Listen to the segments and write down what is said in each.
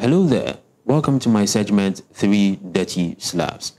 Hello there. Welcome to my segment 3 Dirty Slaps.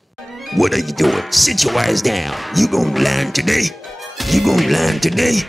What are you doing? Sit your ass down. You gonna learn today? You gonna learn today?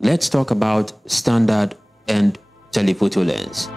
Let's talk about standard and telephoto lens.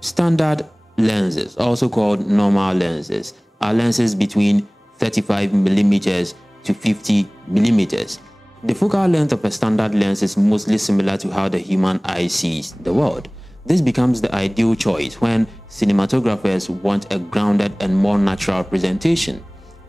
Standard lenses, also called normal lenses, are lenses between 35 millimeters to 50 millimeters. The focal length of a standard lens is mostly similar to how the human eye sees the world. This becomes the ideal choice when cinematographers want a grounded and more natural presentation.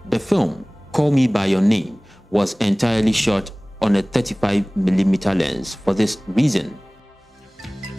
The film, Call Me By Your Name, was entirely shot on a 35mm lens for this reason.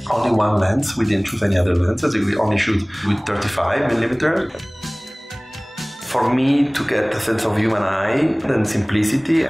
Only one lens, we didn't choose any other lenses, we only shoot with 35mm. For me to get a sense of human eye and simplicity,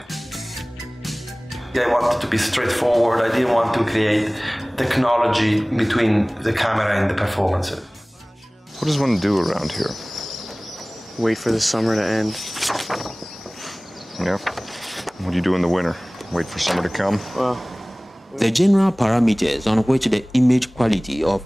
I wanted to be straightforward. I didn't want to create technology between the camera and the performance. What does one do around here? Wait for the summer to end. Yeah. What do you do in the winter? Wait for summer to come? Well, The general parameters on which the image quality of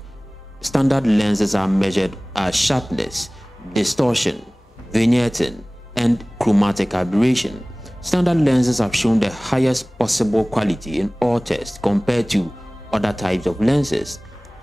standard lenses are measured are sharpness, distortion, vignetting, and chromatic aberration. Standard lenses have shown the highest possible quality in all tests compared to other types of lenses.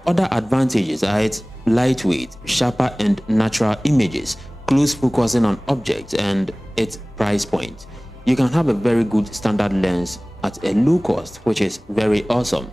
Other advantages are its lightweight, sharper and natural images, close focusing on objects, and its price point. You can have a very good standard lens at a low cost, which is very awesome.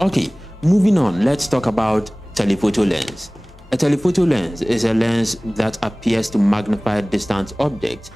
Okay, moving on, let's talk about telephoto lens. A telephoto lens is a lens that appears to magnify distant objects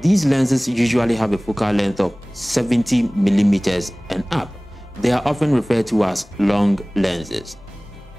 these lenses usually have a focal length of 70 millimeters and up. They are often referred to as long lenses.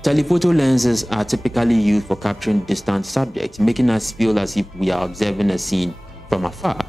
Telephoto lenses are typically used for capturing distant subjects, making us feel as if we are observing a scene from afar.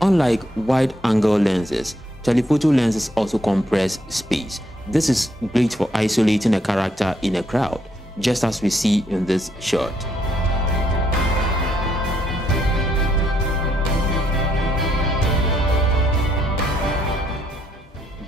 Unlike wide-angle lenses, telephoto lenses also compress space. This is great for isolating a character in a crowd, just as we see in this shot.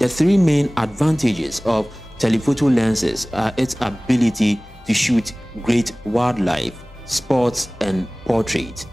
The three main advantages of telephoto lenses are its ability to shoot great wildlife, sports, and portraits.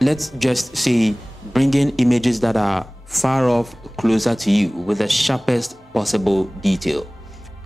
Let's just say bringing images that are far off closer to you with the sharpest possible detail.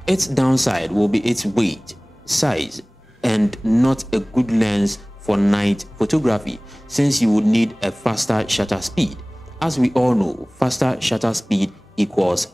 Its downside will be its weight, size, and not a good lens for night photography since you would need a faster shutter speed. As we all know, faster shutter speed equals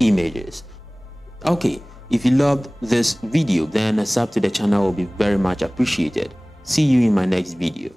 images. Okay, if you loved this video, then a sub to the channel will be very much appreciated. See you in my next video.